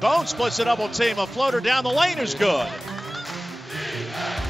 Bone splits a double team. A floater down the lane is good.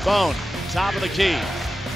Bone, top of the key.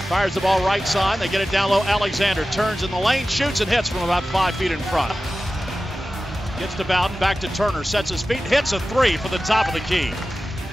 Fires the ball right side. They get it down low. Alexander turns in the lane, shoots and hits from about five feet in front. Gets to Bowden, back to Turner, sets his feet, hits a three for the top of the key.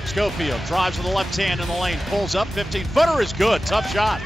Schofield drives with the left hand in the lane, pulls up, 15 footer is good, tough shot.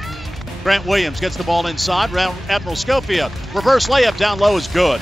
Grant Williams gets the ball inside, Admiral Schofield. Reverse layup down low is good.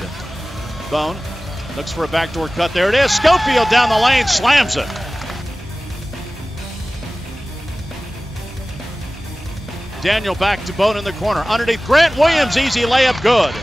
Bone looks for a backdoor cut. There it is. Schofield down the lane, slams it. Daniel back to Bone in the corner. Underneath Grant Williams, easy layup, good.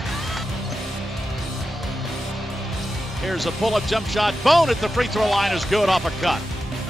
Here's a pull up jump shot. Bone at the free throw line is good off a cut.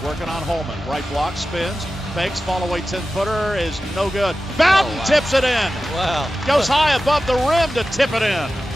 Working on Holman. Right block, spins, fakes, fall away 10 footer is no good. Bowden oh, wow. tips it in. Wow. Goes high above the rim to tip it in.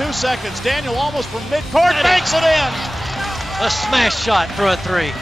Two seconds. Daniel almost from midcourt makes it in. A smash shot for a three.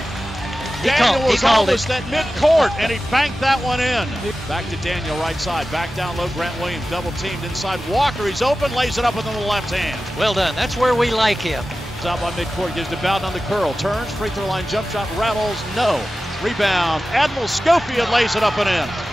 He Daniel called, was almost at midcourt, and he banked that one in. Back to Daniel, right side. Back down low, Grant Williams double teamed inside. Walker, he's open, lays it up with the left hand. Well done. That's where we like him. Out by midcourt, gives to Bowden on the curl. Turns, free throw line jump shot, rattles, no. Rebound. Admiral Schofield lays it up and in.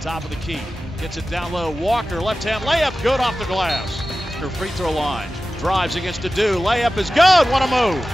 Top of the key. Gets it down low. Walker, left hand layup, good off the glass Her free throw line. Drives against Ado. Layup is good. What a move.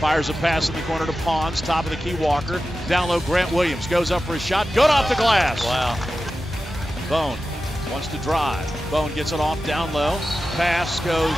Fires a pass in the corner to Pons. Top of the key, Walker. Down low, Grant Williams. Goes up for a shot. Good off the glass. Wow. Bone wants to drive. Bone gets it off down low. Pass goes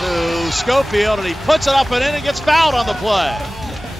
to Schofield, and he puts it up and in and gets fouled on the play.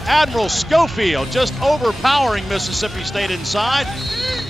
Admiral Schofield just overpowering Mississippi State inside.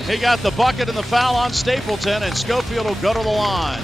He got the bucket and the foul on Stapleton, and Schofield will go to the line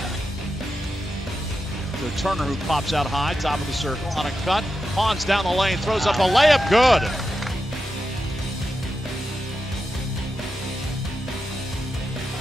to Turner who pops out high, top of the circle on a cut. Pons down the lane, throws up a layup, good.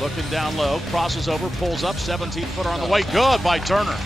Looking down low, crosses over, pulls up, 17 footer on the way, good by Turner.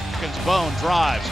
Bone drives,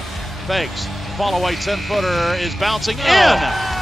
fakes, fall away 10 footer is bouncing in.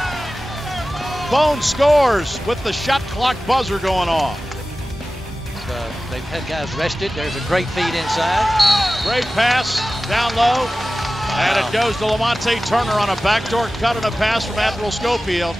Bone scores with the shot clock buzzer going off. Uh, they've had guys rested. There's a great feed inside. Great pass down low. Wow. And it goes to Lamonte Turner on a backdoor cut and a pass from Admiral Schofield.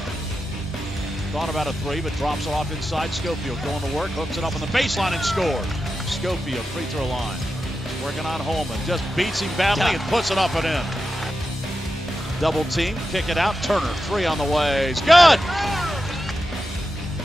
Thought about a three, but drops it off inside. Schofield going to work, hooks it up on the baseline and scores. Schofield, free throw line. Working on Holman. Just beats him badly yeah. and puts it up and in. Double team, kick it out. Turner, three on the way. It's good.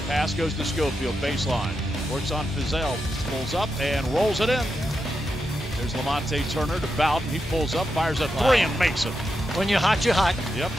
Pass goes to Schofield, baseline. Works on Fizel, pulls up and rolls it in. There's Lamonte Turner to Bowden. He pulls up, fires a three, and makes it. When you're hot, you're hot. Yep.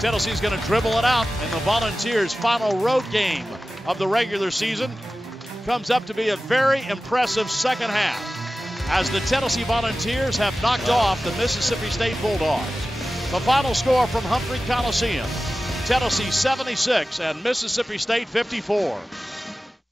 Tennessee's going to dribble it out, and the Volunteers' final road game of the regular season comes up to be a very impressive second half as the Tennessee Volunteers have knocked off the Mississippi State Bulldogs. The final score from Humphrey Coliseum Tennessee 76 and Mississippi State 54.